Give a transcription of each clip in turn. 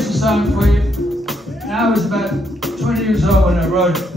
here's a song for you. And I was about 20 years old when I wrote it.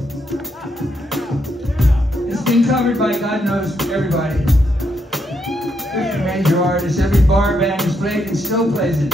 It's been covered by God knows everybody. 50 major artists, every bar band has played and still plays it.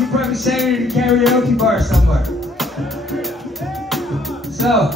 You probably sang it in a karaoke bar somewhere. So,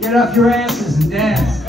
get off your asses and dance.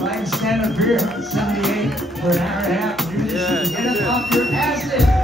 I can stand up here 78 for an hour and a half off your acid.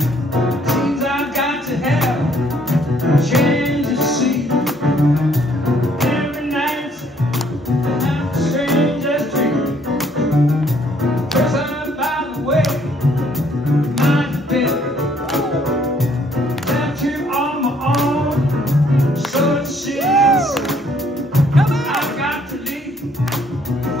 Música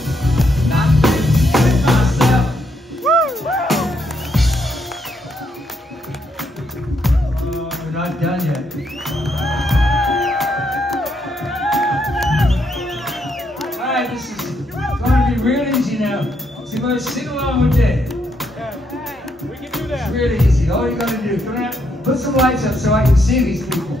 now. Somebody sing along with that. Yeah. We can do that. It's really easy. All you gotta do, come out, put some lights up so I can see these people.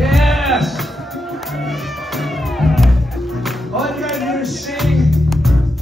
Yes! All you gotta do is sing,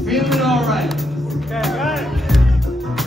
feeling alright.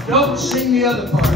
Don't sing the other part.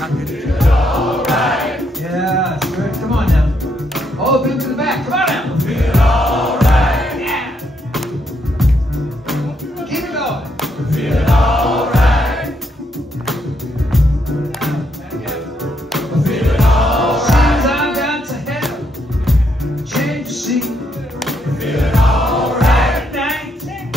حق